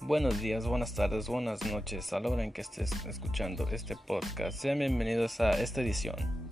Buenos días, buenas tardes, buenas noches a la hora en que estés escuchando este podcast. Sean bienvenidos a esta edición.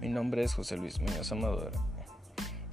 Mi nombre es José Luis Muñoz Amador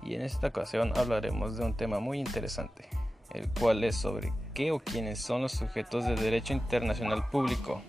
y en esta ocasión hablaremos de un tema muy interesante, el cual es sobre qué o quiénes son los sujetos de derecho internacional público.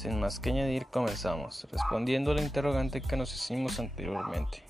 Sin más que añadir, comenzamos respondiendo a la interrogante que nos hicimos anteriormente.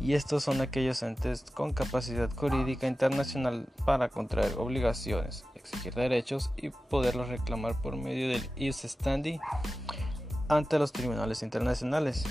Y estos son aquellos entes con capacidad jurídica internacional para contraer obligaciones, exigir derechos y poderlos reclamar por medio del ius standi ante los tribunales internacionales.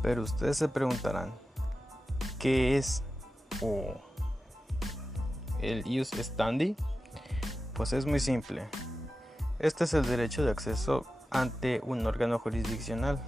Pero ustedes se preguntarán, ¿qué es o el ius standi? Pues es muy simple. Este es el derecho de acceso ante un órgano jurisdiccional.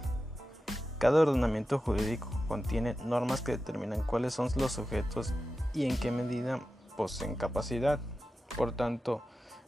Cada ordenamiento jurídico contiene normas que determinan cuáles son los sujetos y en qué medida poseen capacidad, por tanto,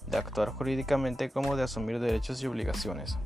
de actuar jurídicamente como de asumir derechos y obligaciones.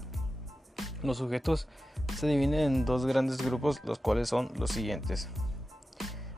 Los sujetos se dividen en dos grandes grupos, los cuales son los siguientes.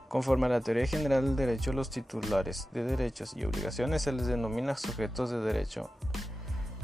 Conforme a la teoría general del derecho, los titulares de derechos y obligaciones se les denomina sujetos de derecho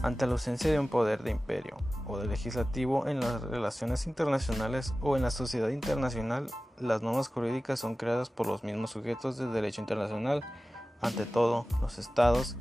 ante la ausencia de un poder de imperio o de legislativo en las relaciones internacionales o en la sociedad internacional, las normas jurídicas son creadas por los mismos sujetos de derecho internacional, ante todo los estados,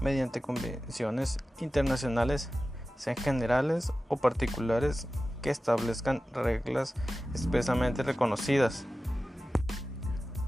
mediante convenciones internacionales, sean generales o particulares, que establezcan reglas expresamente reconocidas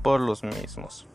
por los mismos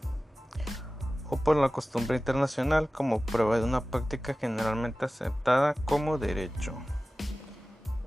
o por la costumbre internacional como prueba de una práctica generalmente aceptada como derecho.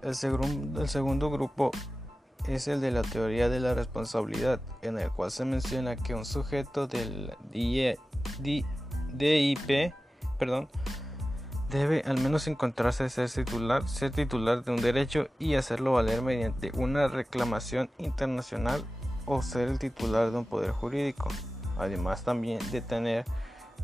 El, segundo grupo es el de la teoría de la responsabilidad, en el cual se menciona que un sujeto del DIP perdón, debe al menos encontrarse ser titular, ser titular de un derecho y hacerlo valer mediante una reclamación internacional o ser el titular de un poder jurídico además también de tener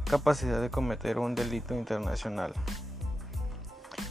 capacidad de cometer un delito internacional.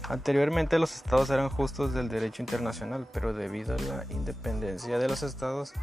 Anteriormente los estados eran justos del derecho internacional, pero debido a la independencia de los estados,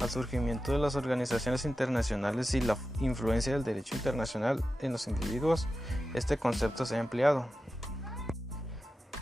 al surgimiento de las organizaciones internacionales y la influencia del derecho internacional en los individuos, este concepto se ha empleado.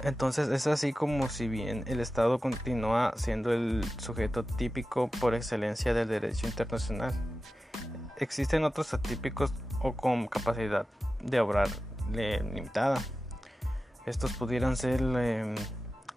Entonces es así como si bien el Estado continúa siendo el sujeto típico por excelencia del derecho internacional, Existen otros atípicos o con capacidad de obrar limitada. Estos pudieran ser em,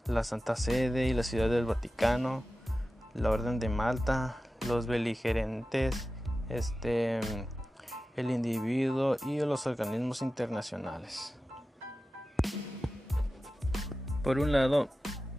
la Santa Sede y la Ciudad del Vaticano, la Orden de Malta, los beligerantes, este, el individuo y los organismos internacionales. Por un lado,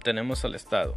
tenemos al Estado.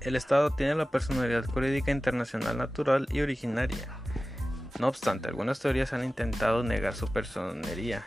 El Estado tiene la personalidad jurídica internacional natural y originaria no obstante, algunas teorías han intentado negar su personería.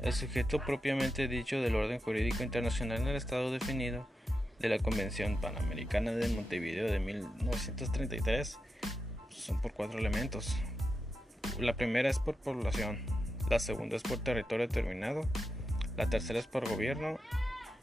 El sujeto propiamente dicho del orden jurídico internacional en el Estado definido de la Convención Panamericana de Montevideo de 1933 son por cuatro elementos. La primera es por población, la segunda es por territorio determinado, la tercera es por gobierno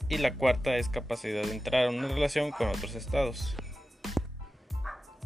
y la cuarta es capacidad de entrar en una relación con otros estados.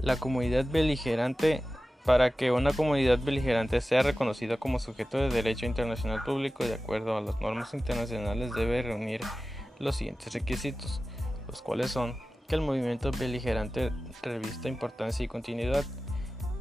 La comunidad beligerante para que una comunidad beligerante sea reconocida como sujeto de derecho internacional público de acuerdo a las normas internacionales debe reunir los siguientes requisitos, los cuales son que el movimiento beligerante revista importancia y continuidad,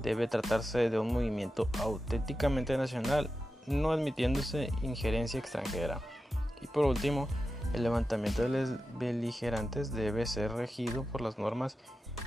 debe tratarse de un movimiento auténticamente nacional, no admitiéndose injerencia extranjera. Y por último, el levantamiento de los beligerantes debe ser regido por las normas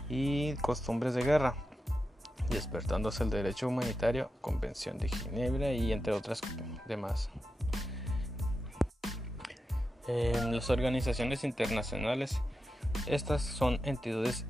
y costumbres de guerra despertándose el derecho humanitario, Convención de Ginebra y entre otras demás. En las organizaciones internacionales, estas son entidades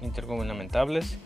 intergubernamentales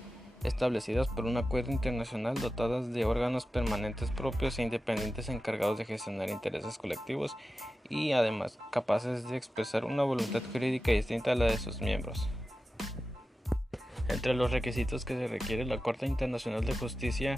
establecidas por un acuerdo internacional dotadas de órganos permanentes propios e independientes encargados de gestionar intereses colectivos y además capaces de expresar una voluntad jurídica distinta a la de sus miembros. Entre los requisitos que se requiere la Corte Internacional de Justicia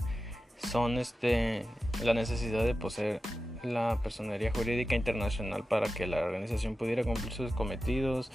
son este, la necesidad de poseer la personería jurídica internacional para que la organización pudiera cumplir sus cometidos,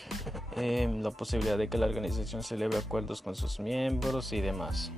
em, la posibilidad de que la organización celebre acuerdos con sus miembros y demás.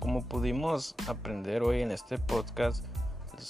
Como pudimos aprender hoy en este podcast,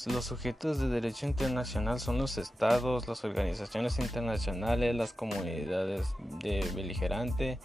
los sujetos de derecho internacional son los estados, las organizaciones internacionales, las comunidades de beligerante,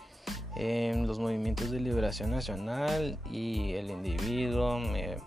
em, los movimientos de liberación nacional y el individuo eh,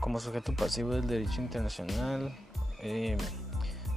como sujeto pasivo del derecho internacional. Em,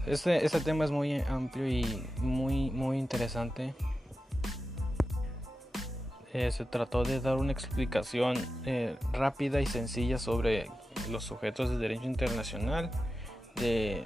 este, este tema es muy amplio y muy, muy interesante. Eh, se trató de dar una explicación eh, rápida y sencilla sobre los sujetos de derecho internacional. De,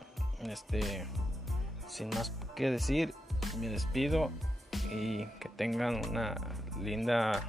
este, sin más que decir, me despido y que tengan una linda,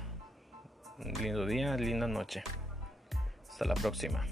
lindo día, linda noche. Hasta la próxima.